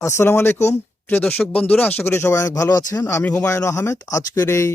আসসালামু আলাইকুম। প্রিয় দর্শক বন্ধুরা, আশা করি সবাই অনেক ভালো আছেন। আমি হুমায়ুন আহমেদ। আজকের এই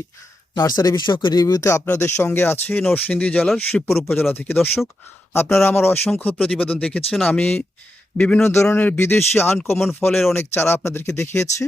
নার্সারি বিষয়ক রিভিউতে আপনাদের সঙ্গে আছি নরসিংদী জেলার শিবপুর উপজেলা থেকে। দর্শক, আপনারা আমার অসংখ্য প্রতিবেদন দেখেছেন। আমি বিভিন্ন ধরনের বিদেশি আনকমন ফলের অনেক চারা আপনাদেরকে দেখিয়েছি।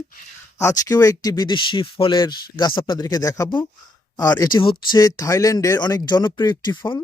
আজকেও একটি বিদেশি ফলের গাছ আপনাদেরকে দেখাবো। আর এটি হচ্ছে থাইল্যান্ডের অনেক জনপ্রিয় একটি ফল।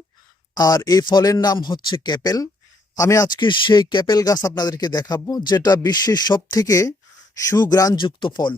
আর এই ফলের নাম হচ্ছে ক্যাপেল। আমি আজকে সেই ক্যাপেল গাছ আপনাদেরকে দেখাবো, যেটা বিশ্বের সব থেকে সুগ্রাণযুক্ত ফল।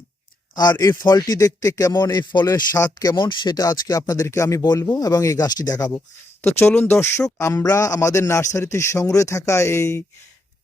আর এই ফলটি দেখতে কেমন, এই ফলের স্বাদ কেমন, সেটা আজকে আপনাদেরকে আমি বলব এবং এই গাছটি দেখাবো। তো চলুন দর্শক, আমরা আমাদের নার্সারিতে সংগ্রহে থাকা এই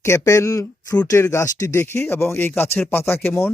ক্যাপেল ফ্রুটের গাছটি দেখি এবং এই গাছের পাতা কেমন,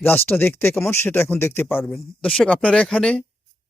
গাছটা দেখতে কেমন, সেটা এখন দেখতে পারবেন। দর্শক, আপনারা এখানে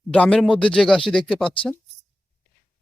ড্রামের মধ্যে যে গাছটি দেখতে পাচ্ছেন,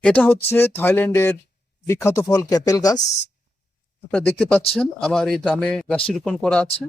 এটা হচ্ছে থাইল্যান্ডের বিখ্যাত ফল ক্যাপেল গাছ। আপনারা দেখতে পাচ্ছেন, আমার এই ড্রামে গাছটি রোপণ করা আছে।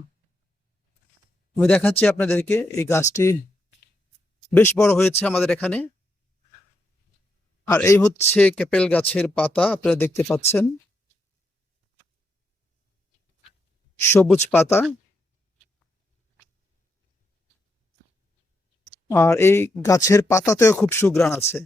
আমি দেখাচ্ছি আপনাদেরকে, এই গাছটি বেশ বড় হয়েছে আমাদের এখানে। আর এই হচ্ছে ক্যাপেল গাছের পাতা, আপনারা দেখতে পাচ্ছেন। সবুজ পাতা। আর এই গাছের পাতাতেও খুব সুগ্রাণ আছে।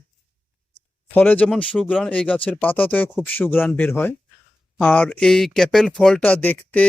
ফলে যেমন সুঘ্রাণ, এই গাছের পাতাতেও খুব সুঘ্রাণ বের হয়। আর এই ক্যাপেল ফলটা দেখতে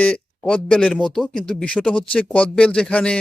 কদবেলের মতো, কিন্তু বিষয়টা হচ্ছে কদবেল যেখানে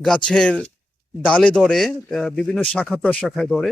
গাছের ডালে ধরে বিভিন্ন শাখা প্রশাখায় ধরে,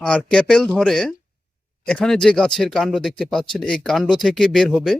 আর ক্যাপেল ধরে এখানে যে গাছের কাণ্ড দেখতে পাচ্ছেন, এই কাণ্ড থেকে বের হবে,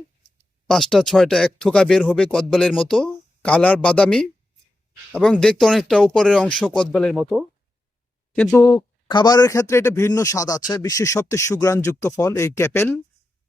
পাঁচটা, ছয়টা, এক থোকা বের হবে কদবেলের মতো, কালার বাদামি, এবং দেখতে অনেকটা উপরের অংশ কদবেলের মতো। কিন্তু খাবারের ক্ষেত্রে এটা ভিন্ন স্বাদ আছে। বিশ্বের সবচেয়ে সুগ্রাণযুক্ত ফল এই ক্যাপেল।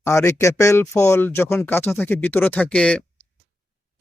আর এই ক্যাপেল ফল যখন কাঁচা থাকে, ভিতরে থাকে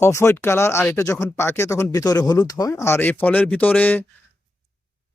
অফ হোয়াইট কালার, আর এটা যখন পাকে তখন ভিতরে হলুদ হয়। আর এই ফলের ভিতরে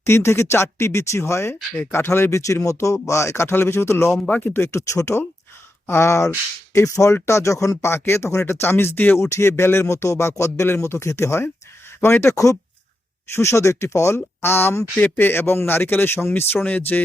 তিন থেকে চারটি বিচি হয়। এই কাঁঠালের বিচির মতো বা কাঁঠালের বিচির মতো লম্বা কিন্তু একটু ছোট। আর এই ফলটা যখন পাকে তখন এটা চামিচ দিয়ে উঠিয়ে বেলের মতো বা কদবেলের মতো খেতে হয়। এবং এটা খুব সুস্বাদু একটি ফল, আম, পেঁপে এবং নারিকেলের সংমিশ্রণে যে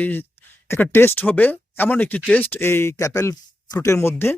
একটা টেস্ট হবে, এমন একটি টেস্ট এই ক্যাপেল ফ্রুটের মধ্যে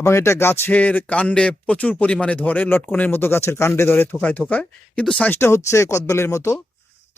এবং এটা গাছের কাণ্ডে প্রচুর পরিমাণে ধরে, লটকনের মতো গাছের কাণ্ডে ধরে, থোকায় থোকায়। কিন্তু সাইজটা হচ্ছে কদবেলের মতো।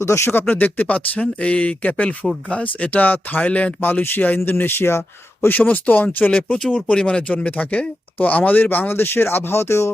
তো দর্শক আপনারা দেখতে পাচ্ছেন এই ক্যাপেল ফ্রুট গাছ, এটা থাইল্যান্ড, মালয়েশিয়া, ইন্দোনেশিয়া, ওই সমস্ত অঞ্চলে প্রচুর পরিমাণে জন্মে থাকে। তো আমাদের বাংলাদেশের আবহাওয়াতেও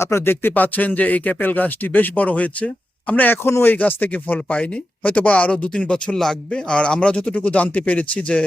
আপনারা দেখতে পাচ্ছেন যে এই ক্যাপেল গাছটি বেশ বড় হয়েছে। আমরা এখনও এই গাছ থেকে ফল পাইনি। হয়তো বা আরও দু তিন বছর লাগবে। আর আমরা যতটুকু জানতে পেরেছি যে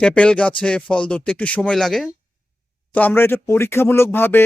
ক্যাপেল গাছে ফল ধরতে একটু সময় লাগে। তো আমরা এটা পরীক্ষামূলকভাবে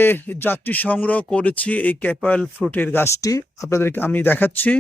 যাত্রী সংগ্রহ করেছি এই ক্যাপেল ফ্রুটের গাছটি। আপনাদেরকে আমি দেখাচ্ছি।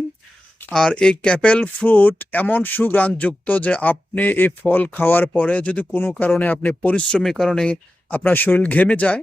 আর এই ক্যাপেল ফ্রুট এমন সুগ্রাণযুক্ত যে আপনি এই ফল খাওয়ার পরে যদি কোনো কারণে আপনি পরিশ্রমের কারণে আপনার শরীর ঘেমে যায়,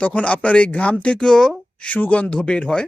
তখন আপনার এই ঘাম থেকেও সুগন্ধ বের হয়।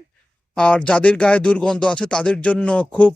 আর যাদের গায়ে দুর্গন্ধ আছে, তাদের জন্য খুব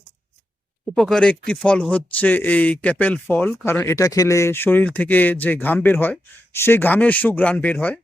উপকারী একটি ফল হচ্ছে এই ক্যাপেল ফল, কারণ এটা খেলে শরীর থেকে যে ঘাম বের হয়, সেই ঘামের সুগ্রাণ বের হয়।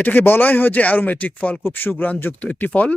এটাকে বলাই হয় যে অ্যারোমেটিক ফল, খুব সুঘ্রাণযুক্ত একটি ফল।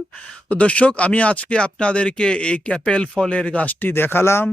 তো দর্শক, আমি আজকে আপনাদেরকে এই ক্যাপেল ফলের গাছটি দেখালাম।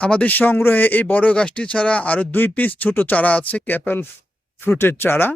আমাদের সংগ্রহে এই বড় গাছটি ছাড়া আরও দুই পিস ছোট চারা আছে, ক্যাপেল ফ্রুটের চারা।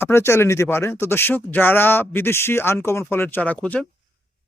আপনারা চাইলে নিতে পারেন। তো দর্শক, যারা বিদেশি আনকমন ফলের চারা খোঁজেন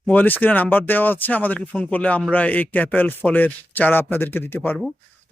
মোবাইল স্ক্রিনে নাম্বার দেওয়া আছে, আমাদেরকে ফোন করলে আমরা এই ক্যাপেল ফলের চারা আপনাদেরকে দিতে পারব।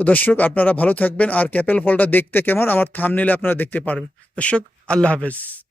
তো দর্শক, আপনারা ভালো থাকবেন। আর ক্যাপেল ফলটা দেখতে কেমন, আমার থামনেলে আপনারা দেখতে পারবেন। দর্শক, আল্লাহ হাফেজ।